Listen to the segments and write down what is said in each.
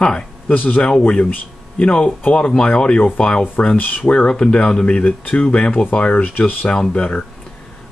Hi, this is Al Williams. You know, a lot of my audiophile friends swear up and down to me that tube amplifiers just sound better.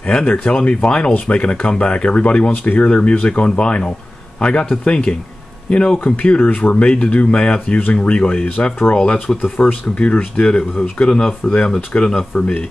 And they're telling me vinyl's making a comeback. Everybody wants to hear their music on vinyl. I got to thinking, you know, computers were made to do math using relays. After all, that's what the first computers did. It was good enough for them, it's good enough for me.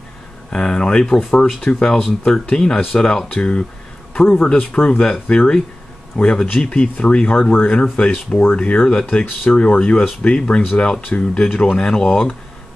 And on April 1st, 2013, I set out to prove or disprove that theory. We have a GP3 hardware interface board here that takes serial or USB, brings it out to digital and analog.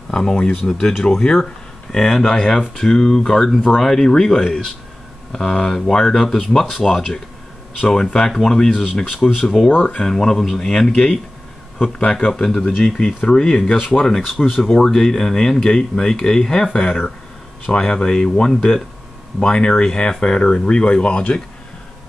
I'm only using the digital here. And I have two garden variety relays uh, wired up as mux logic. So in fact one of these is an exclusive OR and one of them is an AND gate hooked back up into the GP3 and guess what an exclusive OR gate and an AND gate make a half adder. So I have a one bit binary half adder in relay logic.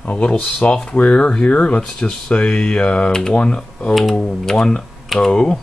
A little software here, let's just say uh, 1010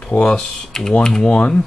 plus 11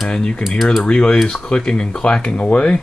and you can hear the relays clicking and clacking away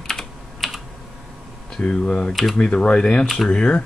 to uh, give me the right answer here.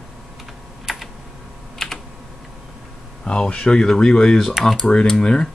I'll show you the relays operating there.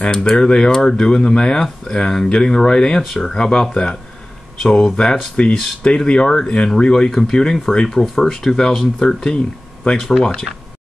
And there they are doing the math and getting the right answer. How about that? So that's the state of the art in relay computing for April 1st, 2013. Thanks for watching.